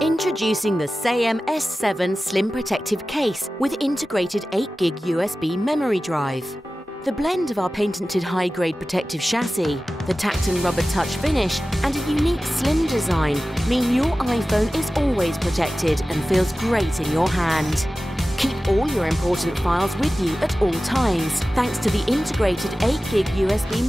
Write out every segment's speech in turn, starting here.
Introducing the SAEM S7 Slim Protective Case with integrated 8GB USB memory drive. The blend of our patented high-grade protective chassis, the Tacton rubber touch finish and a unique slim design mean your iPhone is always protected and feels great in your hand. Keep all your important files with you at all times thanks to the integrated 8GB USB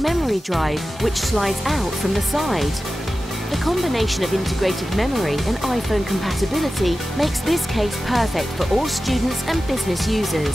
memory drive which slides out from the side. The combination of integrated memory and iPhone compatibility makes this case perfect for all students and business users.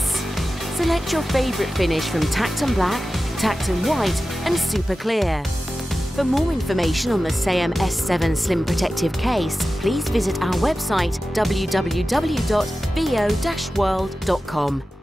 Select your favourite finish from Tacton Black, Tacton White and Super Clear. For more information on the SAEM S7 Slim Protective Case, please visit our website www.veho-world.com.